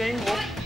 quem?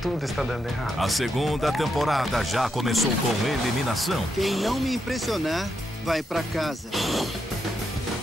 Tudo está dando errado. A segunda temporada já começou com eliminação. Quem não me impressionar, vai pra casa.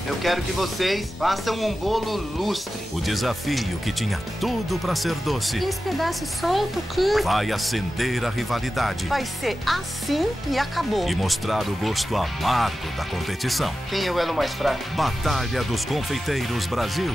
Eu quero que vocês façam um bolo lustre. O desafio que tinha tudo para ser doce Esse pedaço solto aqui. vai acender a rivalidade Vai ser assim e acabou. e mostrar o gosto amargo da competição. Quem é o elo mais fraco? Batalha dos Confeiteiros Brasil.